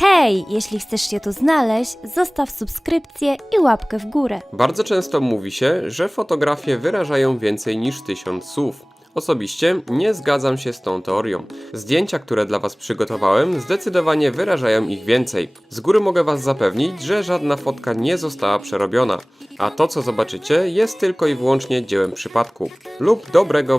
Hej, jeśli chcesz się tu znaleźć, zostaw subskrypcję i łapkę w górę. Bardzo często mówi się, że fotografie wyrażają więcej niż tysiąc słów. Osobiście nie zgadzam się z tą teorią. Zdjęcia, które dla Was przygotowałem, zdecydowanie wyrażają ich więcej. Z góry mogę Was zapewnić, że żadna fotka nie została przerobiona, a to co zobaczycie jest tylko i wyłącznie dziełem przypadku lub dobrego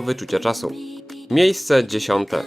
wyczucia czasu. Miejsce dziesiąte.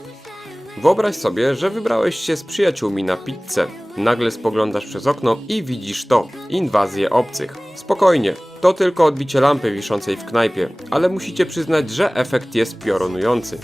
Wyobraź sobie, że wybrałeś się z przyjaciółmi na pizzę. Nagle spoglądasz przez okno i widzisz to inwazję obcych. Spokojnie, to tylko odbicie lampy wiszącej w knajpie, ale musicie przyznać, że efekt jest piorunujący.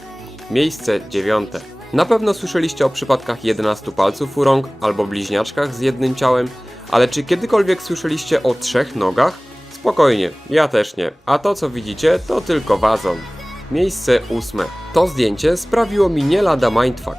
Miejsce dziewiąte. Na pewno słyszeliście o przypadkach 11 palców u rąk albo bliźniaczkach z jednym ciałem, ale czy kiedykolwiek słyszeliście o trzech nogach? Spokojnie, ja też nie, a to co widzicie to tylko wazon. Miejsce ósme. To zdjęcie sprawiło mi nie lada mindfuck.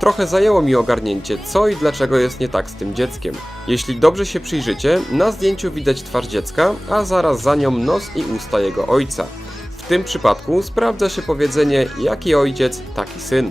Trochę zajęło mi ogarnięcie, co i dlaczego jest nie tak z tym dzieckiem. Jeśli dobrze się przyjrzycie, na zdjęciu widać twarz dziecka, a zaraz za nią nos i usta jego ojca. W tym przypadku sprawdza się powiedzenie jaki ojciec, taki syn.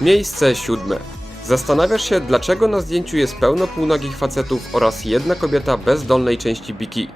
Miejsce siódme. Zastanawiasz się, dlaczego na zdjęciu jest pełno półnagich facetów oraz jedna kobieta bez dolnej części biki.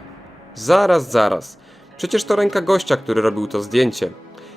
Zaraz, zaraz. Przecież to ręka gościa, który robił to zdjęcie.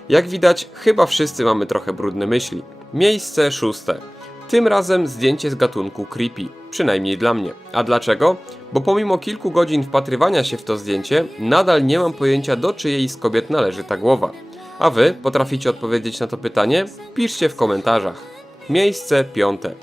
Jak widać, chyba wszyscy mamy trochę brudne myśli. Miejsce szóste. Tym razem zdjęcie z gatunku creepy, przynajmniej dla mnie. A dlaczego? Bo pomimo kilku godzin wpatrywania się w to zdjęcie, nadal nie mam pojęcia do czyjej z kobiet należy ta głowa. A wy potraficie odpowiedzieć na to pytanie? Piszcie w komentarzach. Miejsce piąte.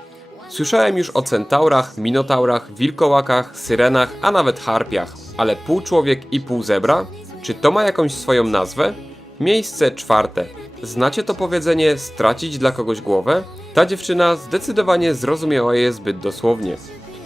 Słyszałem już o centaurach, minotaurach, wilkołakach, syrenach, a nawet harpiach, ale pół człowiek i pół zebra? Czy to ma jakąś swoją nazwę? Miejsce czwarte. Znacie to powiedzenie stracić dla kogoś głowę? Ta dziewczyna zdecydowanie zrozumiała je zbyt dosłownie.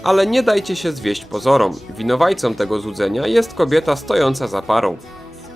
Ale nie dajcie się zwieść pozorom. Winowajcą tego złudzenia jest kobieta stojąca za parą.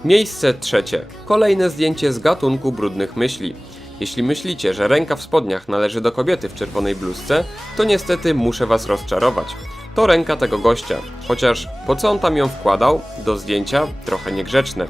Miejsce trzecie. Kolejne zdjęcie z gatunku brudnych myśli. Jeśli myślicie, że ręka w spodniach należy do kobiety w czerwonej bluzce, to niestety muszę was rozczarować. To ręka tego gościa, chociaż po co on tam ją wkładał, do zdjęcia trochę niegrzeczne.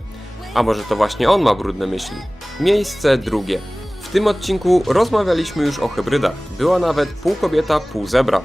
A może to właśnie on ma brudne myśli? Miejsce drugie. W tym odcinku rozmawialiśmy już o hybrydach. Była nawet pół kobieta, pół zebra.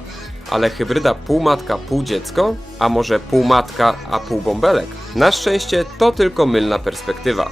Ale hybryda pół matka, pół dziecko? A może pół matka, a pół bąbelek? Na szczęście to tylko mylna perspektywa.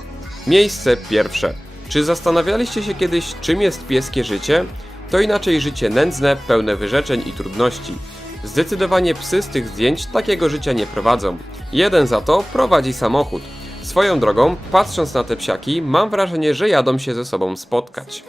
Miejsce pierwsze. Czy zastanawialiście się kiedyś, czym jest pieskie życie? To inaczej życie nędzne, pełne wyrzeczeń i trudności. Zdecydowanie psy z tych zdjęć takiego życia nie prowadzą. Jeden za to prowadzi samochód. Swoją drogą, patrząc na te psiaki, mam wrażenie, że jadą się ze sobą spotkać.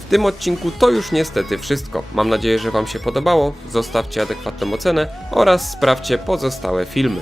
W tym odcinku to już niestety wszystko. Mam nadzieję, że Wam się podobało. Zostawcie adekwatną ocenę oraz sprawdźcie pozostałe filmy.